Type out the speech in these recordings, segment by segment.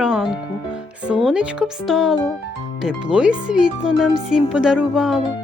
ранку, сонечко встало, тепло і світло нам всім подарувало.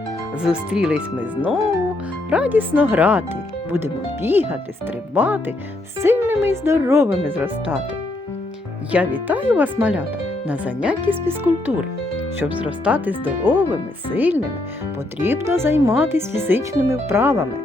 Зустрілись ми знову, радісно грати, будемо бігати, стрибати, сильними і здоровими зростати. Я вітаю вас, малята, на занятті з фізкультури. Щоб зростати здоровими, сильними, потрібно займатися фізичними вправами.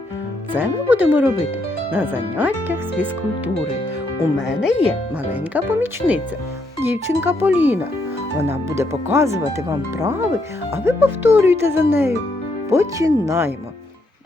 Це ми будемо робити на заняттях з фізкультури. У мене є маленька помічниця, дівчинка Поліна. Вона буде показувати вам вправи, а ви повторюйте за нею. Починаємо.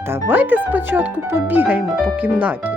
Давайте спочатку побігаємо по кімнаті.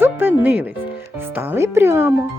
Зупинились, стали прямо.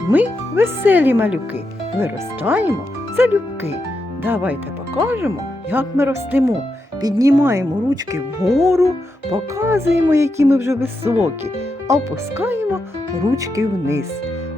Ми веселі малюки, виростаємо залюбки. Давайте покажемо, як ми ростемо. Піднімаємо ручки вгору, показуємо, які ми вже високі, опускаємо ручки вниз.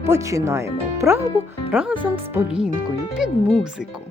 Починаємо вправу разом з Полінкою під музику.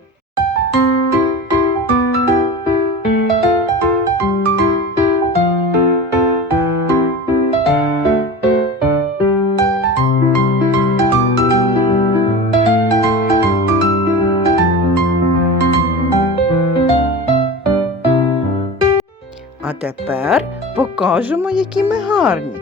Тепер покажемо, які ми гарні.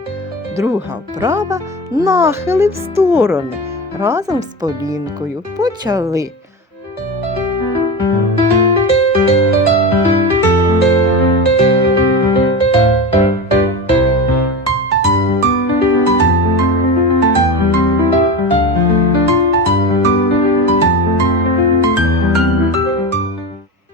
Друга вправа нахили в сторони. Разом з Полінкою почали.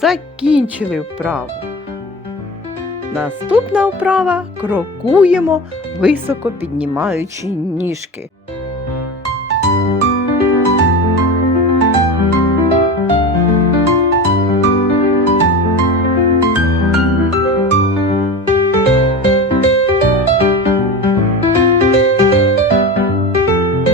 Закінчили вправу. Наступна вправа крокуємо, високо піднімаючи ніжки.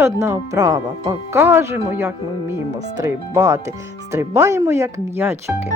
Одна вправа. Покажемо, як ми вміємо стрибати. Стрибаємо, як м'ячики.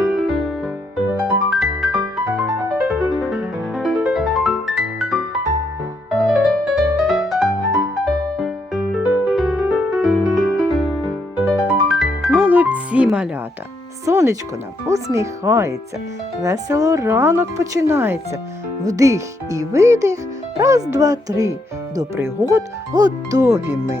Молодці малята! Сонечко нам усміхається, весело ранок починається. Вдих і видих, раз, два, три. До пригод готові ми.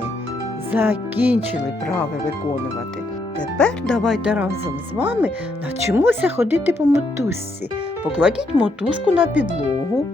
Закінчили прави виконувати. Тепер давайте разом з вами навчимося ходити по мотузці. Покладіть мотузку на підлогу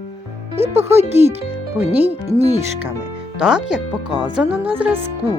і походіть по ній ніжками, так як показано на зразку.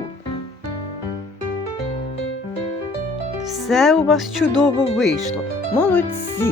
Все у вас чудово вийшло. Молодці.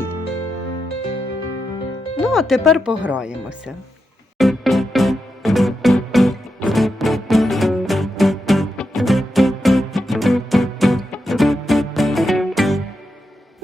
Ну, а тепер пограємося.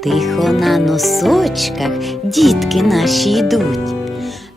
Тихо на носочках дітки наші йдуть,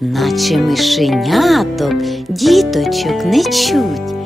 наче мишеняток діточок не чуть,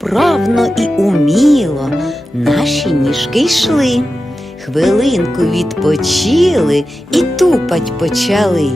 вправно і уміло наші ніжки йшли, хвилинку відпочили і тупать почали.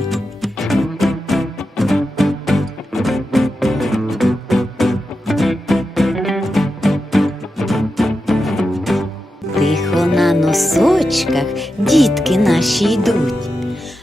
Тихо на носочках дітки наші йдуть,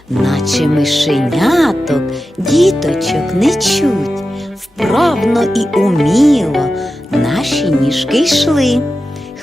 наче мишеняток діточок не чуть, вправно і уміло наші ніжки йшли,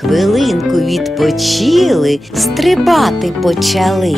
хвилинку відпочили, стрибати почали.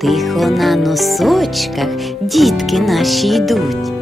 Тихо на носочках дітки наші йдуть,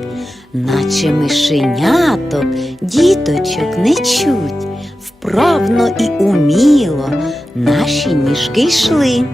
наче мишеняток діточок не чуть, вправно і уміло наші ніжки йшли,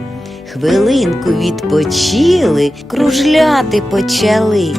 Хвилинку відпочили, кружляти почали.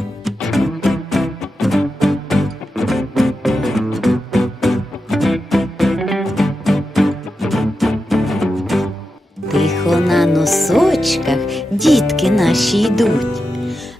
Тихо на носочках дітки наші йдуть,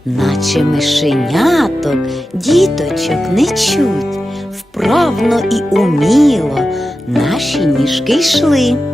наче мишеняток діточок не чуть, вправно і уміло наші ніжки йшли.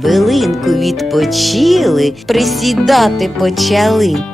Хвилинку відпочили, присідати почали.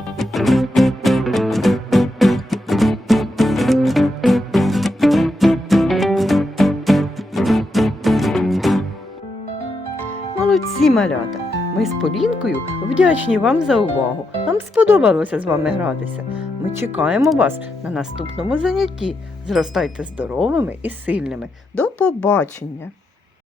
Молодці малята! Ми з Полінкою вдячні вам за увагу. Нам сподобалося з вами гратися. Ми чекаємо вас на наступному занятті. Зростайте здоровими і сильними. До побачення!